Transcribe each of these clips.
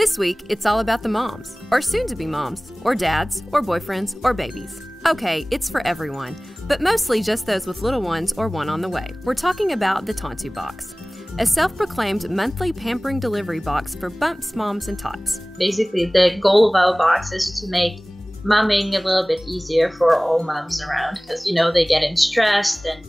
This week, it's all about the moms, or soon to be moms, or dads, or boyfriends, or babies. Okay, it's for everyone, but mostly just those with little ones or one on the way. We're talking about the Tonttu Box, a self proclaimed monthly pampering delivery box for bumps, moms, and tots. Basically, the goal of our box is to make momming a little bit easier for all moms around because, you know, they get in stressed and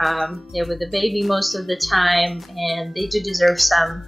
um, they're with the baby most of the time and they do deserve some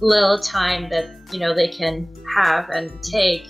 little time that, you know, they can have and take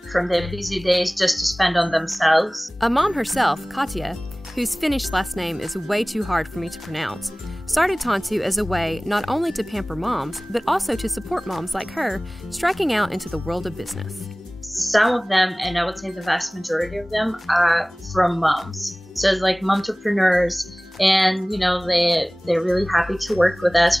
from their busy days just to spend on themselves. A mom herself, Katia, whose Finnish last name is way too hard for me to pronounce, started Tonttu as a way not only to pamper moms, but also to support moms like her striking out into the world of business. Some of them, and I would say the vast majority of them, are from moms. So it's like momtrepreneurs, and you know they they're really happy to work with us.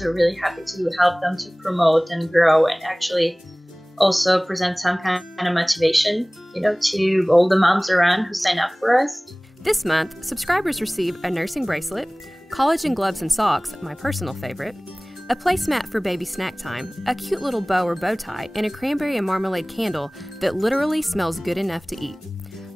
We're really happy to help them to promote and grow, and actually also present some kind of motivation, you know, to all the moms around who sign up for us. This month, subscribers receive a nursing bracelet, collagen gloves and socks, my personal favorite, a placemat for baby snack time, a cute little bow or bow tie, and a cranberry and marmalade candle that literally smells good enough to eat.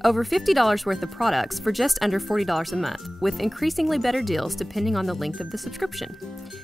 Over $50 worth of products for just under $40 a month, with increasingly better deals depending on the length of the subscription.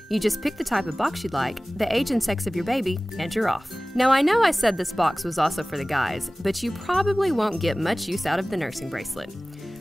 You just pick the type of box you'd like, the age and sex of your baby, and you're off. Now, I know I said this box was also for the guys, but you probably won't get much use out of the nursing bracelet.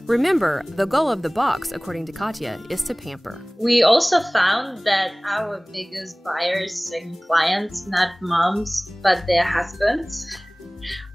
Remember, the goal of the box, according to Katia, is to pamper. We also found that our biggest buyers and clients, not moms, but their husbands,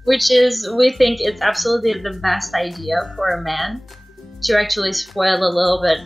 which is, we think it's absolutely the best idea for a man to actually spoil a little bit,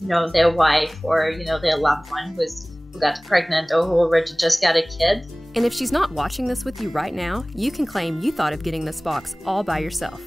you know, their wife or, you know, their loved one who's who got pregnant or who already just got a kid. And if she's not watching this with you right now, you can claim you thought of getting this box all by yourself.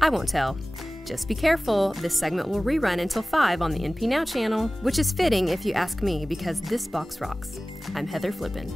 I won't tell. Just be careful, this segment will rerun until 5 on the NP Now channel, which is fitting if you ask me because this box rocks. I'm Heather Flippin.